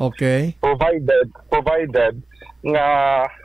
Okay. provided provided nga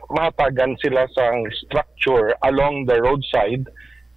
mahatagan sila sa structure along the roadside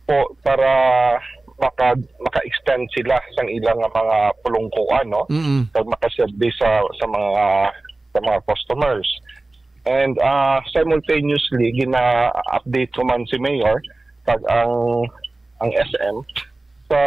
po para maka maka-extend sila sa ilang mga pulungkuan no Mm. kag makaserbi sa sa mga sa mga customers and uh, simultaneously gina-update ko man si mayor kag ang ang SM sa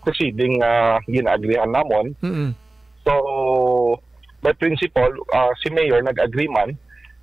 proceeding nga gina-agreehan namon Mm. So, by principle, uh, si Mayor nag-agree man.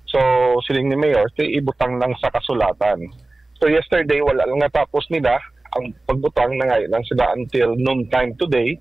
So, siling ni Mayor, so ibutang lang sa kasulatan. So, yesterday, wala lang natapos nila. Ang pagbutang na ngayon lang sila until noon time today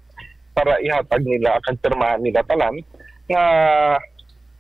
para ihatag nila, kag pirmahan nila tanan nga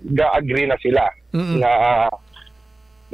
ga-agree na sila. Mm-mm. Na,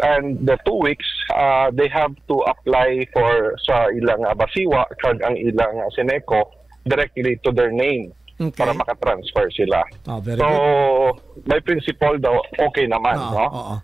and the two weeks, uh, they have to apply for sa ilang uh, basiwa kag ang ilang uh, Seneco directly to their name Okay. para makatransfer sila. Ah, very So, good. by principle daw, okay naman, Oo, no? oo.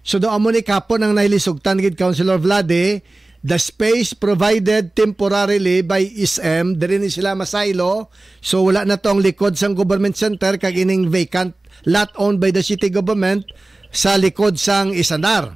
So do amo ni kapon ang nailisugtan gid Councilor Vlade, the space provided temporarily by ISM diri ni sila masaylo. So wala na tong likod sang government center kag ining vacant lot owned by the city government sa likod sang Isandar.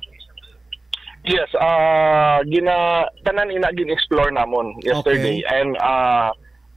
Yes, uh, gina tanan ina gin-explore namon yesterday Okay. and uh,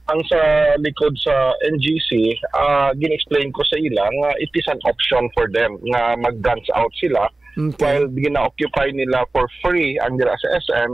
ang sa likod sa NGC, uh, gin-explain ko sa ila nga it is an option for them nga mag-branch out sila Okay. while gina-occupy nila for free ang dira sa SM,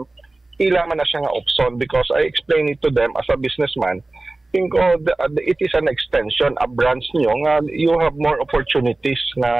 ila man na siya nga option because I explained it to them as a businessman think ko the, the- it is an extension, a branch nyo nga you have more opportunities nga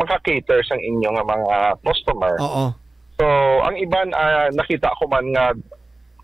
makakater sa inyo nga mga customer. Oo. So, ang iban ah, nakita ko man nga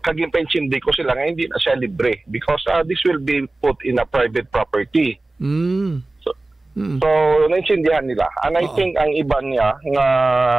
kagimpensindi ko sila nga hindi na siya libre because ah, this will be put in a private property. Mm. So, Mm. So, naintindihan nila. And I Oo. think ang iban niya nga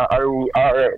are, are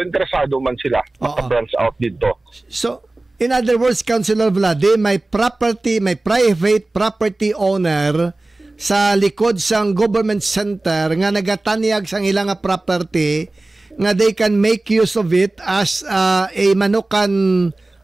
interesado man sila Oo. maka-branch out dito. So, in other words, Councilor Vlade, may property, may private property owner sa likod sang government center nga nagatanyag sang ilang property nga they can make use of it as uh, a manukan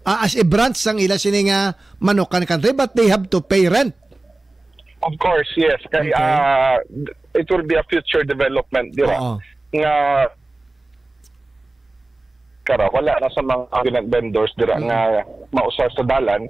uh, as a branch sang ila sini nga manukan country but they have to pay rent. Of course, yes. Kay, Okay. ah, it will be a future development, di ba? Oo. Nga kara wala na sa mga government vendors dira Mm. nga mausar sa dalan.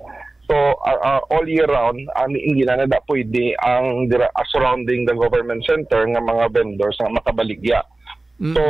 So ah, ah, all year round ang hindi na nada pwede ang dira ah, surrounding the government center nga mga vendors nga makabaligya. Mm. So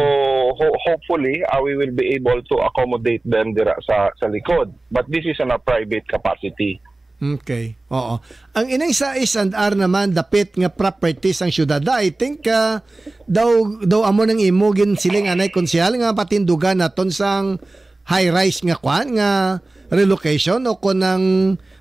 ho- hopefully uh, we will be able to accommodate them dira sa sa likod. But this is on a private capacity. Okay. Oo. Ang inang sa is and R naman dapit nga properties ang syudad. I think ah, daw daw amo nang imo gin siling anay konsyal nga patindugan naton sang high rise nga kwan nga relocation o kun nang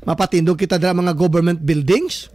mapatindog kita dra mga government buildings.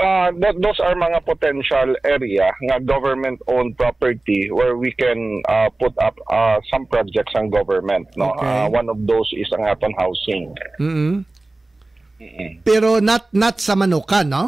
Uh, that, those are mga potential area nga government-owned property where we can uh, put up uh, some projects ang government. No, Okay. Uh, one of those is ang aton housing. mm Pero not not sa Manukan, no?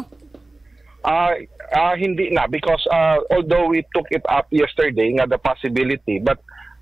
Uh, uh, hindi na because uh, although we took it up yesterday nga the possibility, but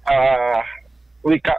uh, we ka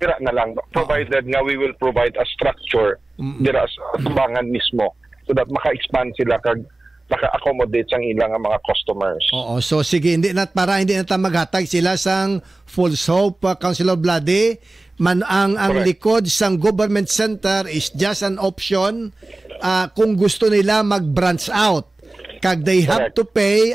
dira na lang provided nga we will provide a structure Mm-mm. dira sa tubangan mismo so that maka-expand sila kag maka-accommodate sang ilang mga customers. Oo, so sige, hindi na para hindi na ta maghatag sila sang full soap, uh, Councilor Blade. Man ang ang Correct. likod sang government center is just an option uh, kung gusto nila mag-branch out. Kag they have Correct. to pay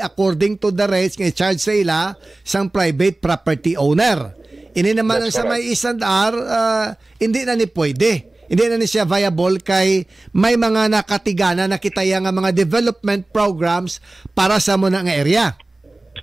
according to the rates nga charge sa ila sang private property owner. Ini naman ang That's sa may isang R, uh, hindi na ni pwede. Hindi na ni siya viable kay may mga nakatigana na kitaya nga mga development programs para sa mo na nga area.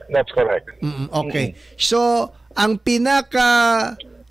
That's correct. Mm, okay. So, ang pinaka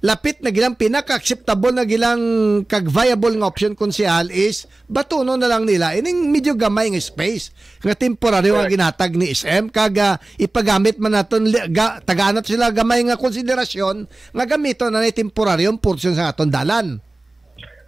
lapit na gilang pinaka acceptable na gilang kag viable nga option konsyal is batuno na lang nila ining medyo gamay nga space nga temporaryo nga ginatag ni SM kag ipagamit man naton ga, taganat sila gamay nga konsiderasyon nga gamito na ni temporaryong portion sa aton dalan.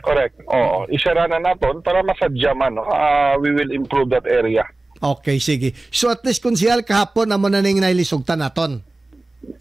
Correct. Oo. Isara na naton para masadya man. No? Ah, we will improve that area. Okay, sige. So at least konsyal kahapon amo na ning nailisugtan naton.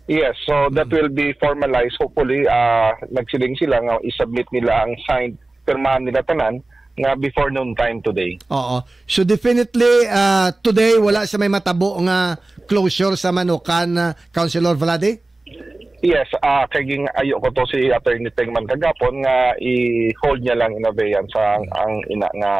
Yes, so that will be formalized. Hopefully, uh, nagsiling sila nga isubmit nila ang signed, pirmahan nila tanan nga before noon time today. Oo. So definitely uh, today wala sa may matabo nga closure sa Manukan uh, Councilor Vlade? Yes, ah kay ging ayo ko to si Attorney Tengman kagapon nga i-hold niya lang in abeyance ang, ang ina nga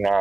nga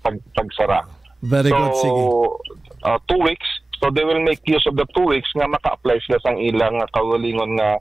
pag, pagsara. Very so, good, sige. uh, two weeks. So they will make use of the two weeks nga maka-apply sila sang ilang nga kaugalingon nga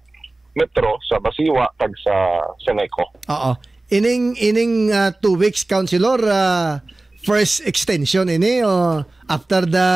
metro sa Basiwa kag sa Seneco. Oo. Ining ining uh, two weeks councilor uh, first extension ini o after the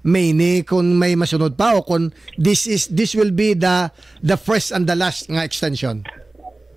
May ni kung may masunod pa o kung this is this will be the the first and the last nga extension.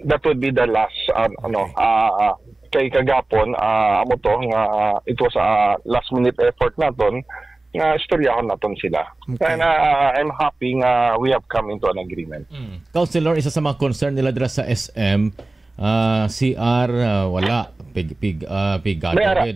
That would be the last uh, ano ah, kay kagapon ah, amo to nga ah, it was a last minute effort naton nga istoryahon naton sila. Okay. And ah, I'm happy nga we have come into an agreement. Councilor, isa sa mga concern nila dira sa SM, ah, CR ah, wala pig pig uh, pig May.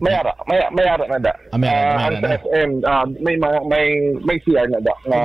May ara, may, may ara na da. Ah, may ara- may Ah, ara ang na. SM, ah, may mga- may may CR na da nga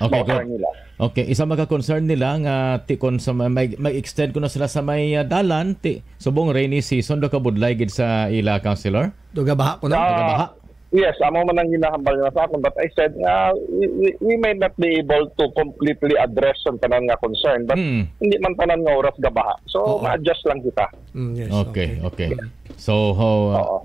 Okay, good. nila. Okay, isa mga concern nila nga ti kon sa may, may extend ko na sila sa may ah, dalan ti subong rainy season do ka budlay gid sa ila councilor. Duga baha ko na. Ah, Nagabaha? Yes, amo man ang ginahambal na sa akin but I said nga we, we- we may not be able to completely address ang tanan nga concern but Hmm. hindi man tanan nga oras gabaha. So Oo. ma-adjust lang kita. Mm, yes, Okay, okay. So, ho, Oo.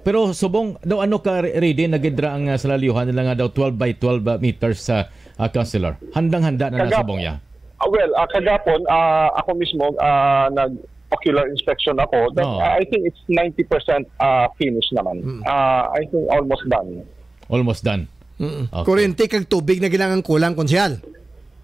pero subong daw ano ka ready nagidra ang uh, salaliyuhan nila nga daw 12 by 12 uh, meters sa uh, councilor. Handang-handa na na Kagap- subong ya. Ah, well, ah, kagapon ah, ako mismo ah, nag ocular inspection ako. That, Oo. ah, I think it's 90% ah, finished naman. Ah, I think almost done. Almost done. Mm. Okay. Kuryente kag tubig na ginangang kulang konsyal.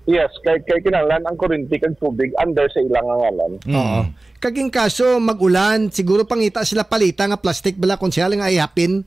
Yes, kay kay kinahanglan ang kuryente kag tubig under sa ilang ngalan. Mm. Oo. Kaging kaso magulan, siguro pangita sila palita nga plastic bala konsyal nga ihapin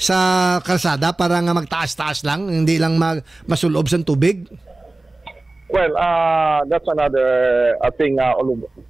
sa kalsada para nga magtaas-taas lang, hindi lang mag masulob sa tubig. Well, uh, that's another uh, thing. Uh,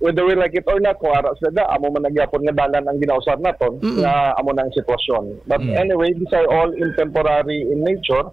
whether we like it or not, kung ara sila da, amo man nagyapon nga dalan ang ginausar naton, nga amo nang sitwasyon. But Mm. anyway, these are all in temporary in nature.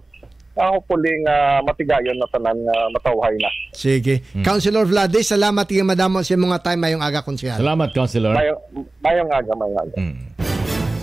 Uh, hopefully nga matigayon na tanan nga matawhay na. Sige. Councilor Vlade, salamat nga madamo sa mga time mayong aga konsyal. Salamat councilor. Mayong, mayong aga, mayong aga. Mm.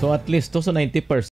So at least to sa 90%